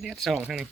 เลียดสองข้างนี้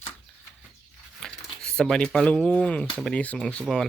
สบายดีปะลุงสบายดีสมองสบอน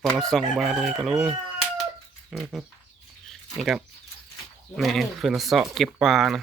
พอเราส่องบาลุงปะลุงอื้อหือนี่ครับแม่เพื่อนเสาะเก็บปลานะ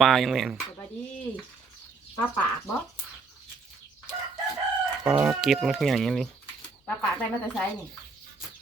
ปลายังไงนี่สบายดีปลาปากบ่ปลาเก็บมาขยายอย่างนี้ปลาปากได้มาแต่ไซนี่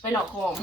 ไปหลอกของ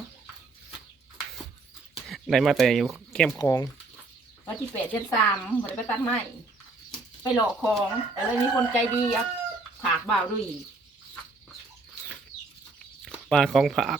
ได้มาแต่อยู่เข้มคลองวันที่แปดเดือนสามบ่ได้ไปตัดไม้ ไปหลอกของ แต่เลยมีคนใจดีอะผากบ่าวดุยปลาของผัก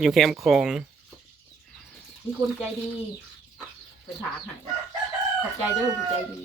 อยู่เข้มคลอง มีคนใจดีเป็นผากให้ขอบใจเด้อผู้ใจดี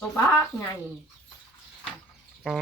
ตัวปากไงอ๋อ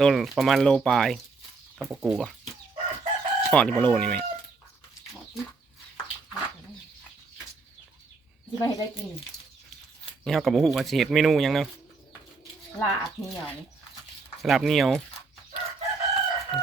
ต้นประมาณโลปลายก็ปกูอะหอดที่บโลนี่ไหม ที่มาให้ได้กินนี่เขากับบุหูว่าสิเห็ดเมนูหยังเนาะลาบเหนียวลาบเหนียว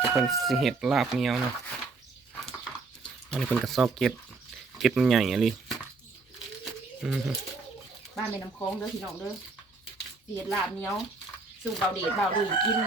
จะเป็นสิเห็ดลาบเหนียวเนาะอันนี้เป็นกระสอบเก็ดเก็ดมันใหญ่อะไรอือฮึบ้านเป็นน้ำคลองเด้อพี่น้องเด้อเสียดลาบเหนียวสู่เบาเดชเบาดุยกิน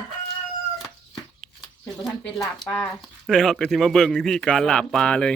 ถึงบ่ท่านเป็นลาบปลา เลยเขาก็ที่มาเบิ่งวิธีการลาบปลาเลย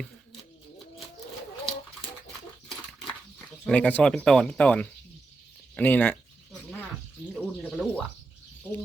อะไรกันซอยเป็นตอนเป็นตอน อันนี้นะสดมากอุ่นแล้วก็ลวกปรุง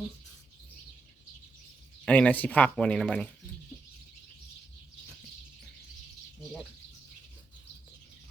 อันนี้นะสิพักวันนี้นะบ้านี้นี่แหละ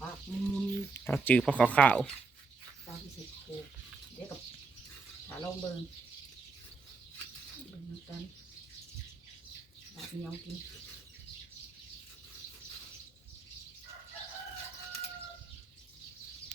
ผักมุนเขาจือเพราะขาวๆตามที่สิโคเดี๋ยวกับถาลองเบิ่งเบิ่งนำกันลาบเหนียวกิน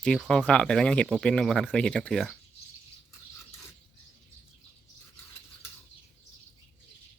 ๆจือเพราะขาวแต่ก็ยังเห็ดโมเป็นเนาะบ่ทันเคยเห็ดจักเถื่อ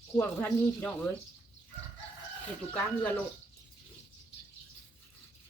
คั่วกับท่านนี่พี่น้องเอ้ยเห็ดตุกกลางเรือโลก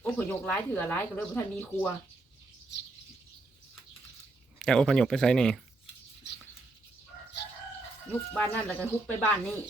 โอ้ผยกร้ายเถื่อร้ายก็เลยบ่ท่านมีครัวจะอพยพไปไซนี่ยุกบ้านนั่นแล้วก็ฮุกไปบ้านนี่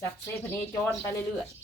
สักเซพเนจรไปเรื่อยอื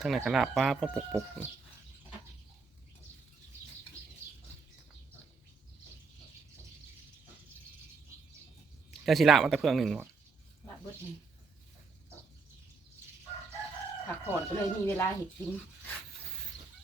ทางไหนกระลาบปลาปะปุกปุกจะสิลาบมันแต่เพื่องหนึ่งวะลาบเบิดนี่ผักผ่อนก็เลยมีเวลาเห็ดกิน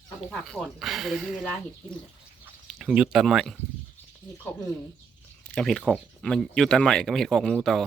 เอาไปผักผ่อนก็เลยมีเวลาเห็ดกินหยุดตันใหม่เห็ดขอบหมูกับเห็ดขอกมันหยุดตันใหม่ก็ไม่เห็ดขอกหมูต่อ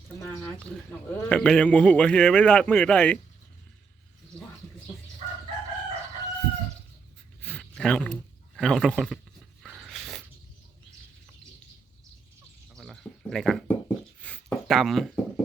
จะ มาหากินน้องเอ้ยแต่ก็ยังโมโหว่าเฮ้ยไม่ลาดมือได้เอาเอานอนอะไรกันต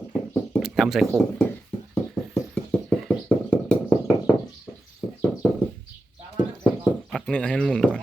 ำตำใส่โคกพักเนื้อให้มันหมุนก่อน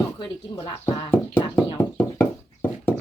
น้องเคยได้กินบ่ละปลาลาบเหนียว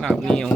ลาบเหนียว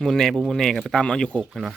หมุนแหน่ปูมุนแหน่กับไปตำเอาอยู่โคกเห็นปะ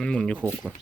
มันหมุนอยู่โคกเลย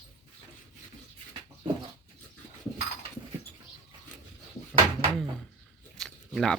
หลับ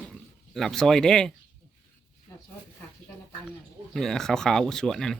หลับซอยเด้ลาบซอขาดที่กันละปลาเนื้อขาวๆสวนนั่น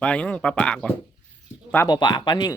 ปลายังปลาปากวะปลาบ่ปากปลานิ่ง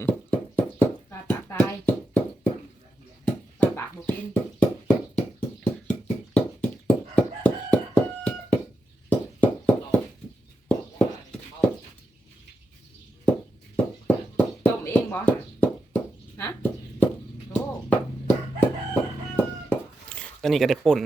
ตอนนี้ก็ได้ป่น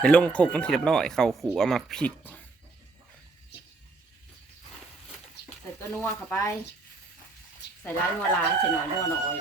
ในลงโคกมันทีเรียบร้อย เข้าขัวมาพริกใส่ตัวนัวเข้าไป ใส่ร้ายนัวร้ายใส่หน่อยนัวหน่อย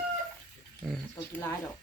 อืมตัวกินร้ายดอก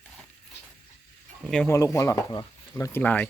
เรียกหัวลูกหัวหลอดเหรอต้องกินลาย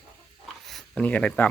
อันนี้ก็ได้ต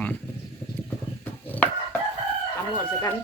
ตำรวจใส่กัน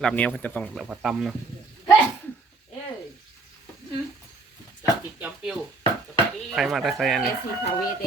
ำลาบเหนี้ยวมันจะต้องแบบว่าตำเนาะเอ้ยจับจิตจำปิ้วสปาเกตตี้ ใครมาได้ใส่อันนี้ สีาวเวเ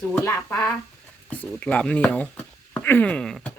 สูตรลาบปลาสูตรลาบเหนียว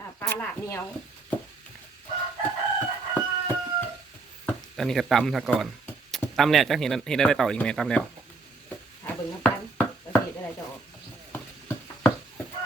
ลาบปลาลาบเหนียวตอนนี้ก็ตำซะก่อนตำแล้วจะเห็นเห็นอะไรต่ออีกไหมตำแล้วหาเบิ่งน้ำปันปะเทศอะไรต่อ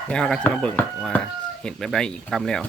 เนี่ยเราก็จะมาเบิ่งว่าเห็นแบบใดอีกตำแล้ว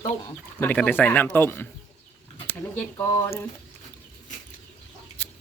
ำน้ำกับน้ำต้มตอนนี้ก็ได้ใส่น้ำต้มให้มันเย็นก่อน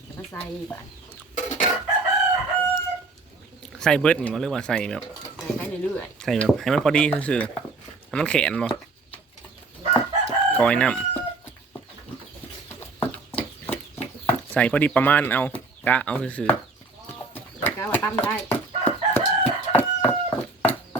แล้วก็ใส่ไปใส่เบิร์ดนี่มันเรียกว่าใส่แบบ ใส่ไปเรื่อยใส่แบบให้มันพอดีซื่อๆให้มันแข็งบ่กอยน้ำใส่พอดีประมาณเอากะเอาซื่อๆแล้วก็ว่าตั้มได้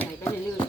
ใส่ไปเรื่อย ๆ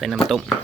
ใส่น้ำต้มๆใส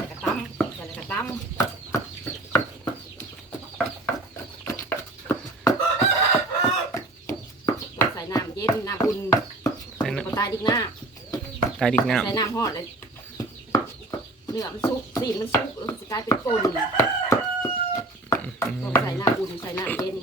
่แล้วก็ตั้มใส่แล้วก็ตั้มใส่น้ำเย็นน้ำอุ่นใส่น้ก็ตายดิกหน้าำกายดิกงามใส่น้ำหอดเลยเนื้อมันสุกสีนมันสุกเออจะกลายเป็นป่นต้องใส่น้ำอุ่นใส่น้ำเย็น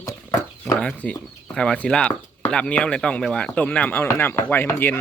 ว่าสิถ้าว่าสิลาบ ลาบเนี้ยวเลยต้องแบบว่าต้มน้ำเอาน้ำออกไว้ให้มันเย็น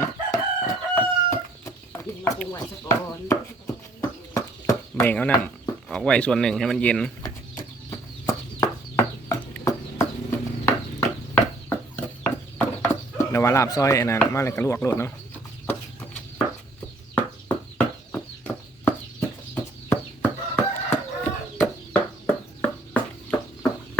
เย็นมาปรุงไว้สักก่อนแบ่งเอาน้ำออกไว้ส่วนหนึ่งให้มันเย็นแล้วว่าลาบซอยอันนั้นมาเลยกระลวกโลดเนาะ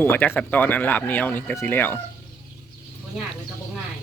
ยังบ่ฮู้ว่าจักขั้นตอนอันลาบเหนียวนี่จักสิแล้วบ่ยากเลยก็บ่ง่าย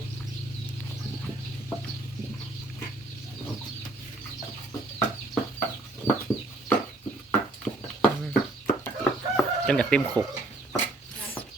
จนอยากเต็มขก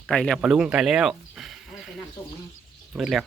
ไก่แล้วปลาลุงไก่แล้วเอาไว้ใส่น้ำต้มนี่เบิดแล้ว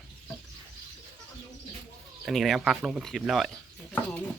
อันนี้ก็เอาพักลงไปถีบร้อย ใส่ต้นหอมนี่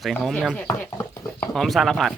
ใส่หอมน้แทะแทะำหอมสารพัด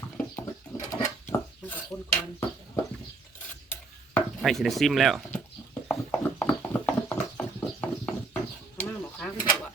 มันกับคนก่อน ไปสิได้ซิมแล้วข้าวมาหมกค้างคือตัว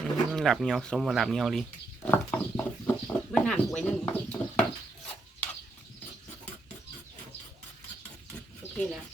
อืมหลับเหนียวสมว่าหลับเหนียวดีเบิ่น้ำถ้วยหนึงโอเคแล้ว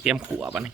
เตรียมขัวปะนี่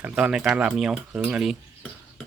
ขั้นตอนในการหลับเหนียวหึงอะไร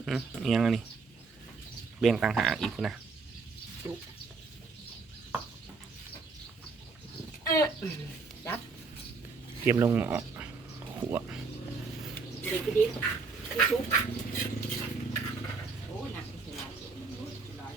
อืมอิหยังอันนี้เบี่ยงต่างหากอีกนะ เอ๊ะเตรียมลงหม้อขัวเด็กกระดิกกระชุบโอ้ยหนักเสียดาย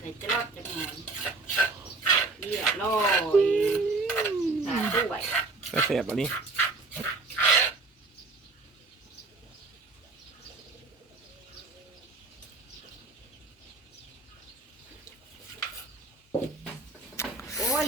ใส่จะรอดจังหวะเรียบร้อยสาด้วยก็เสียบอันนี้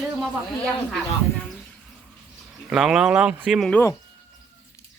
ลืมมาบอกเพียงค่ะลองลองลองซิมมึงดู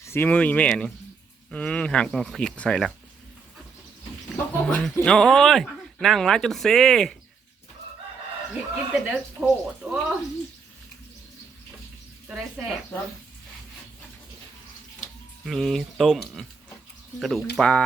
ซีมืออีแม่นี่อืมหักมาขิกใส่แล้วโอ้โหโอ้ยนั่งร้านจนเซอยากกินแต่เด็กโพดโอ้ยจะได้แซ่บเหรอมีต้มกระดูกปลา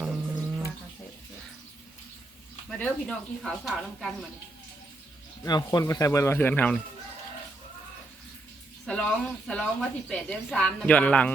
อืมมาเด้อพี่น้องกินข้าวสาวน้ำกันเหมือน เอาคนไปใส่เบิร์ดว่าเฮือนเฮานี่สลองสลองวันที่แปดเดือนสามะย้อนหลัง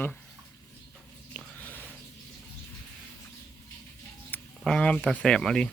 ปามตาแสบมาดิ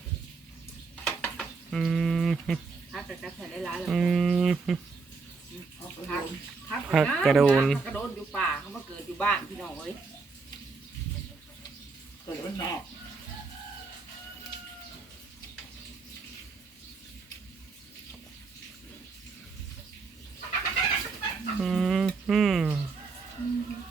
อืมพักกระกระใส่ได้ร้ายแล้วอืมพักพักพักกระโดนพักกระโดนอยู่ป่าเขามาเกิดอยู่บ้านพี่น้องเอ้ย เกิดบ้านนอก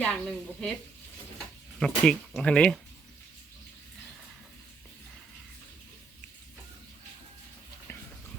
อย่างหนึ่งบุเพชรน้ำพริกอันนี้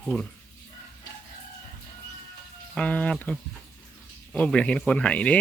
พูนปาดโอ้เบียเห็นคนหายเด้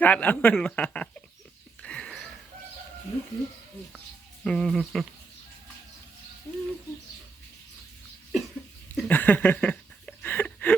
กัดเอามันมา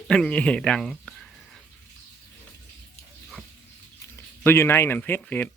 มันเหย่ดัง ตัวอยู่ในนั่นเพชรเพชร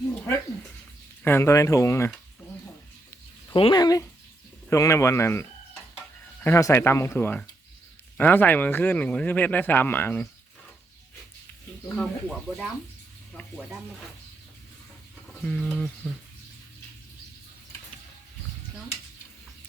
อยู่เฮ็ดอ่านตัวในถุงนะถุงนั่นเลยถุงในบนนั้นให้เขาใส่ตามบงถั่วแล้วเขาใส่มือขึ้นหนึ่งมือขึ้นเพชรได้สามหมางหนึ่งข้าวขัวบ่ดำข้าวขัวดำมาก่อนอืม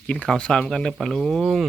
กินข้าวซ้อมกันเด้อปะลุง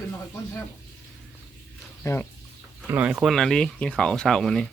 คือน้อยคนแทบหน่อยคนอันนี้กินข้าวเช้ามื้อนี้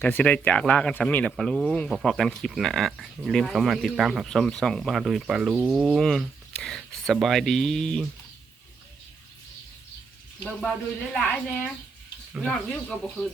ก็สิได้จากลากันสำนีแหละปะลุงพอๆกันคลิปหนะอย่าลืมเข้ามาติดตามรับชมส่องบาดุยปะลุงสบายดี เบิ่งเบาดูหลายๆแน่ยอดวิวก็บ่ขึ้น